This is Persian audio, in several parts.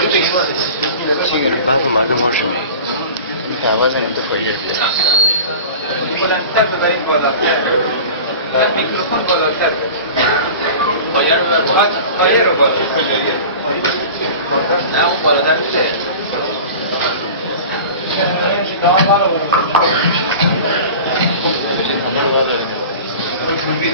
Sigur, بعد اومده ماشه می تواز نیم تو خوشیر بیار بلندتر ببرید بالاتر میکروفون بالاتر پایه رو ببرید پایه رو بالاتر نه اون بالاتر میشه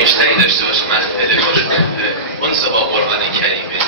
بیشتری داشته باشه محفل اون سبا قرآن کریمه.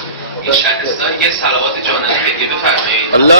این شهرستان یه صلوات جانانه هدیه بفرمایید. الله.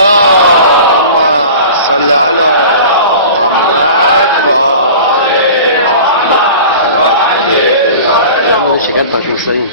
شکر پاک داریم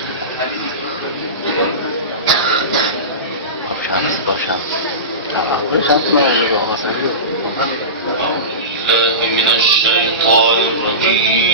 شمس با شمس اول شمس من رو آقا الله من الشیطان الرجیم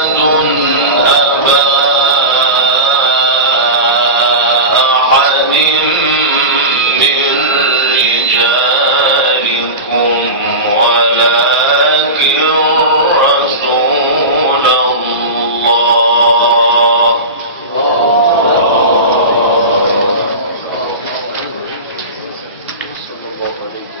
volta dentro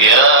يا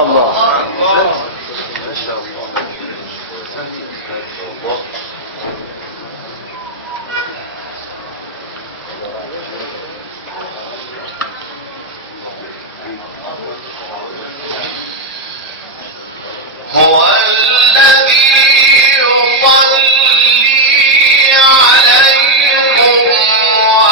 الله.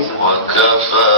وكفى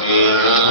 بالله.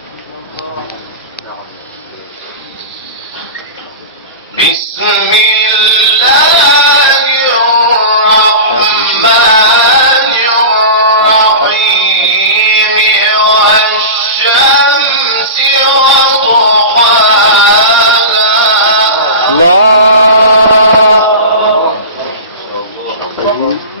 todos.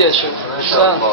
也谢可能是要不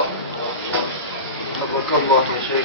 要不更多还是。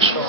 说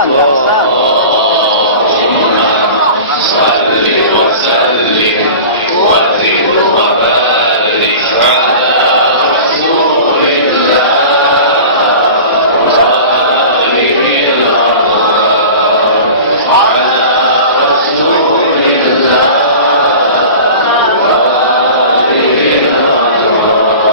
さんだ。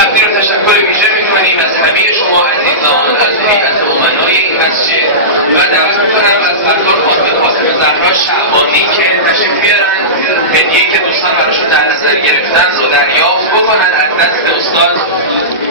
تقدیر و تشکر ویژه می‌کنیم از همه شما عزیزان از هیئت امنای این مسجد و دعوت می‌کنم از سرکار خانم فاطمه زهرا شعبانی که تشریف بیارن هدیه‌ای که دوستان براشون در نظر گرفتن رو دریافت بکنن. از دست استاد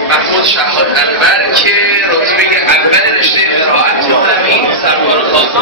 محمود شهاد انور که رتبه اول رشته قرائت و همین سرکار خانم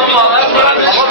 کسب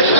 یه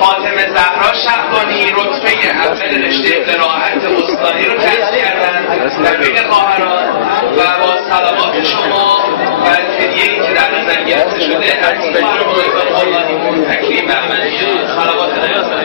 فاطمه زهرا شهبانی رتبه اول رشته قرائت استانی رو کسب آره، آره. کردن. آره، در بین خواهران و با سلامات شما و هدیه که در نظر گرفته شده از این فرمان اللهیمون تکریم برمنشید سلامات خدای آسان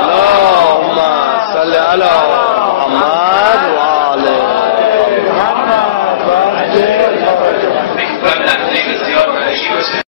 اللهم صل علی.